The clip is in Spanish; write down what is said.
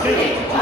Stevens.